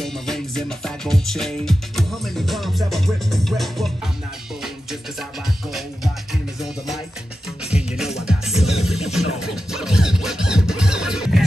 Show my rings and my fat gold chain. How many bombs have I ripped and wrecked? Well, I'm not bold just cause I rock gold. My team is on the mic, and you know I got soul.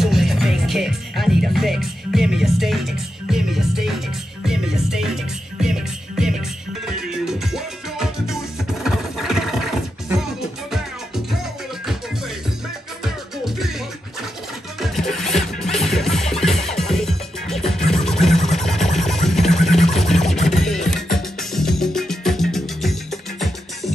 Too many fake kicks, I need a fix. Give me a Stanix, give me a Stanix, give me a Stanix.